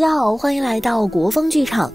大家好，欢迎来到国风剧场。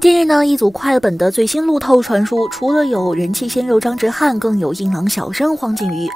近日呢，一组快本的最新路透传出，除了有人气鲜肉张哲瀚，更有硬朗小生黄景瑜。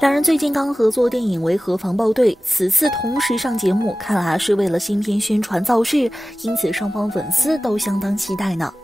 两人最近刚合作电影《维和防暴队》，此次同时上节目，看来是为了新片宣传造势，因此双方粉丝都相当期待呢。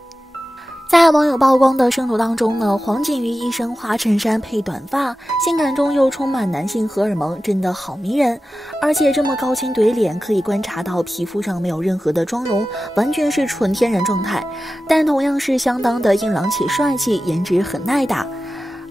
在网友曝光的生图当中呢，黄景瑜一身花衬衫配短发，性感中又充满男性荷尔蒙，真的好迷人。而且这么高清怼脸，可以观察到皮肤上没有任何的妆容，完全是纯天然状态。但同样是相当的硬朗且帅气，颜值很耐打。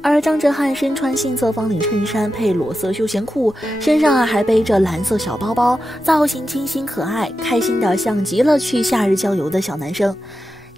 而张哲瀚身穿杏色方领衬衫配裸色休闲裤，身上啊还背着蓝色小包包，造型清新可爱，开心的像极了去夏日郊游的小男生。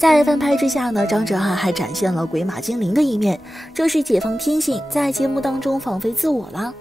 在翻拍之下呢，张哲瀚还展现了鬼马精灵的一面，这是解放天性，在节目当中放飞自我了。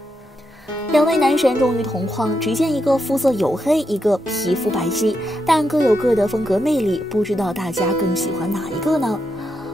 两位男神终于同框，只见一个肤色黝黑，一个皮肤白皙，但各有各的风格魅力，不知道大家更喜欢哪一个呢？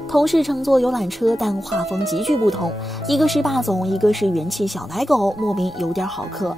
同是乘坐游览车，但画风极具不同，一个是霸总，一个是元气小奶狗，莫名有点好磕。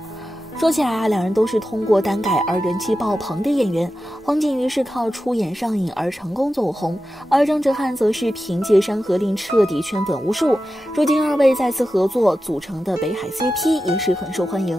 说起来啊，两人都是通过单改而人气爆棚的演员。黄景瑜是靠出演上瘾而成功走红，而张哲瀚则是凭借《山河令》彻底圈粉无数。如今二位再次合作组成的北海 CP 也是很受欢迎。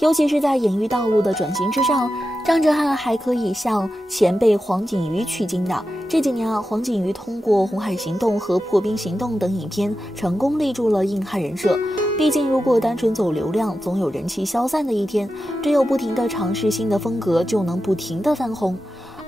尤其是在演艺道路的转型之上，张哲瀚还可以向前辈黄景瑜取经的。这几年啊，黄景瑜通过《红海行动》和《破冰行动》等影片，成功立住了硬汉人设。毕竟，如果单纯走流量，总有人气消散的一天。只有不停的尝试新的风格，就能不停的翻红。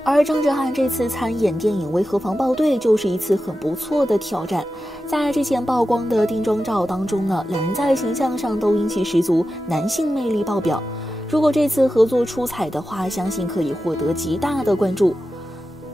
而张哲瀚这次参演电影《维和防暴队》就是一次很不错的挑战。在之前曝光的定妆照当中呢，两人在形象上都英气十足，男性魅力爆表。如果这次合作出彩的话，相信可以获得极大的关注。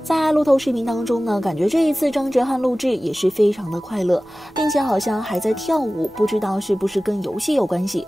在路透视频当中呢，感觉这一次张哲瀚录制也是非常的快乐，并且好像还在跳舞，不知道是不是跟游戏有关系。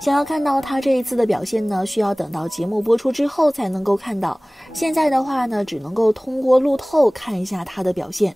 想要看到他这一次的表现呢，需要等到节目播出之后才能够看到。现在的话呢，只能够通过路透看一下他的表现。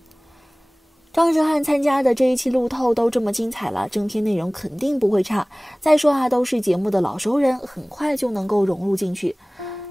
张哲瀚参加的这一期路透都这么精彩了，正片内容肯定不会差。再说啊，都是节目的老熟人，很快就能够融入进去。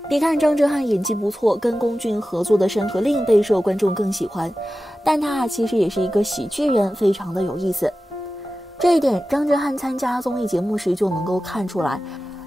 别看张哲瀚演技不错，跟龚俊合作的《山河令》备受观众更喜欢，但他其实也是一个喜剧人，非常的有意思。这一点，张哲瀚参加综艺节目时就能够看出来。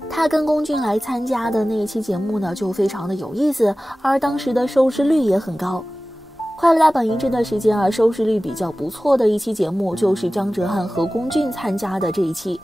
他跟龚俊来参加的那一期节目呢，就非常的有意思，而当时的收视率也很高。快乐大本营这段时间啊，收视率比较不错的一期节目，就是张哲瀚和龚俊参加的这一期。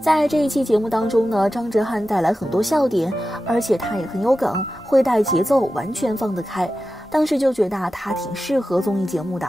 在这一期节目当中呢，张哲瀚带来很多笑点，而且他也很有梗，会带节奏，完全放得开。当时就觉得他挺适合综艺节目的。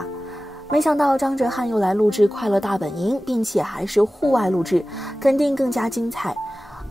没想到张哲瀚又来录制《快乐大本营》，并且还是户外录制，肯定更加精彩。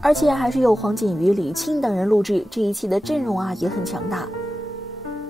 而且还是有黄景瑜、李沁等人录制，这一期的阵容啊也很强大。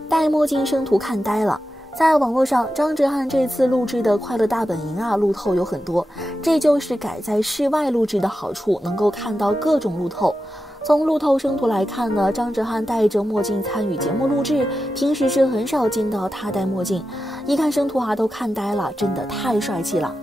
戴墨镜生图看呆了，在网络上，张哲瀚这次录制的《快乐大本营》啊，路透有很多，这就是改在室外录制的好处，能够看到各种路透。从路透生图来看呢，张哲瀚戴着墨镜参与节目录制，平时是很少见到他戴墨镜。一看生图啊，都看呆了，真的太帅气了。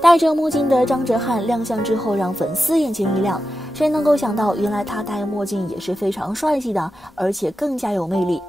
戴着墨镜的张哲瀚亮相之后，让粉丝眼前一亮。谁能够想到，原来他戴墨镜也是非常帅气的，而且更加有魅力。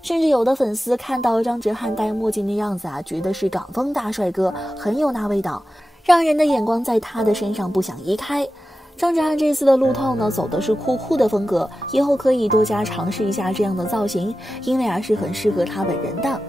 甚至有的粉丝看到张哲瀚戴墨镜的样子啊，觉得是港风大帅哥，很有那味道，让人的眼光在他的身上不想移开。张哲瀚这次的路透呢，走的是酷酷的风格，以后可以多加尝试一下这样的造型，因为啊是很适合他本人的。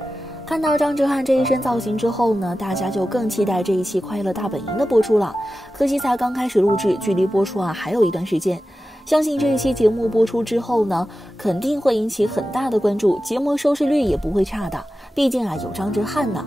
看到张哲瀚这一身造型之后呢，大家就更期待这一期《快乐大本营》的播出了。可惜才刚开始录制，距离播出啊还有一段时间。相信这一期节目播出之后呢，肯定会引起很大的关注，节目收视率也不会差的。毕竟啊有张哲瀚呢。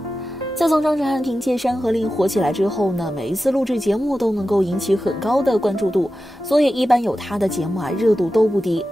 自从张哲瀚凭借《山河令》火起来之后呢，每一次录制节目都能够引起很高的关注度，所以一般有他的节目啊，热度都不低。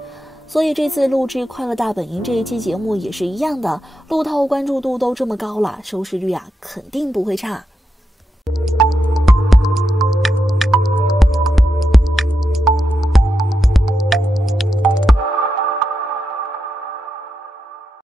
所以这次录制《快乐大本营》这一期节目也是一样的，路透关注度都这么高了，收视率啊肯定不会差。